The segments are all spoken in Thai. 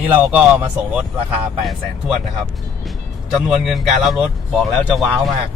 นี้เราก็มาส่งรถราคา 8 0 0แสนทวนนะครับจำนวนเงินการรับรถบอกแล้วจะว้าวมาก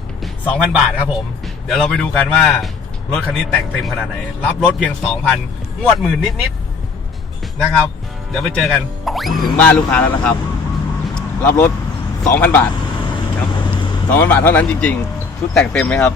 2,000 บาทครับผม เดี๋ยวเราไปดูกันว่ารถคันนี้แต่งเต็มขนาดไหน รับรถเพียง 2,000 งวดหมื่นนิดๆนะครับ เดี๋ยวไปเจอกัน ถึงบ้านลูกค้าแล้วนะครับ รับรถ 2,000 บาทครับผม2,000 บาทเท่านั้นจริงๆ ชุดแต่งเต็มไหมครับ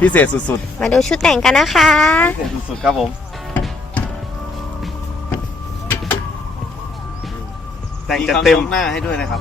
พิเศษสุดๆมาดูชุดแต่งกันนะคะพิเศษสุดๆครับผม แต่งมีจัดคำเต็ชมกหน้าให้ด้วยนะครับ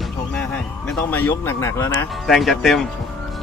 คำชกหน้าให้ ไม่ต้องมายกหนักๆแล้วนะแต่งจัดเต็ม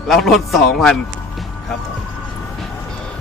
รับรถสองพันครับผม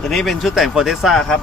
ตัวนี้เป็นชุดแต่งโฟเทซ่าครับ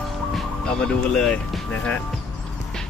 เรามาดูกันเลยนะฮะ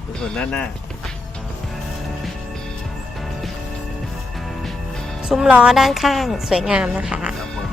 ดูส่วนหน้าหน้า ซุ้มล้อด้านข้างสวยงามนะคะครับผม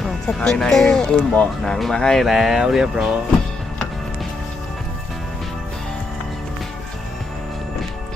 อ๋อสภาติยกในเกอร์ หุ้มเบาะหนังมาให้แล้วเรียบร้อย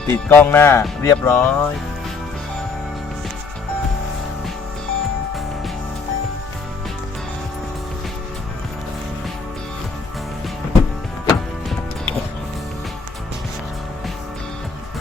ติดกล้องหน้าเรียบร้อย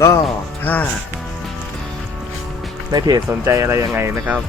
ก็ถ้าในเพจสนใจอะไรยังไงนะครับ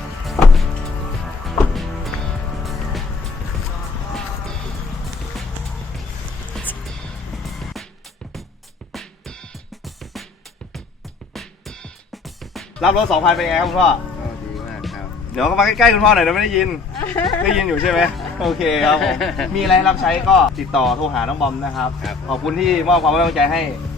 รับรถสองพันเป็นไงครับคุณพ่อ ก็ดีมากครับ เดี๋ยวก็มาใกล้ๆคุณพ่อหน่อยเดี๋ยวไม่ได้ยิน ได้ยินอยู่ใช่ไหมโอเคครับผม มีอะไรให้รับใช้ก็ติดต่อโทรหาน้องบอมนะครับ ครับ ขอบคุณที่มอบความไว้วางใจให้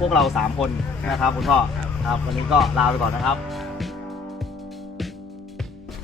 พวกเรา 3 คนนะครับคุณพ่อ ครับ วันนี้ก็ลาไปก่อนนะครับ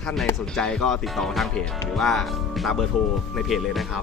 ท่านใดสนใจก็ติดต่อทางเพจ หรือว่าตามเบอร์โทรในเพจเลยนะครับ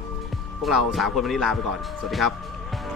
พวกเรา 3 คนวันนี้ลาไปก่อน สวัสดีครับ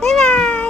บ๊ายบาย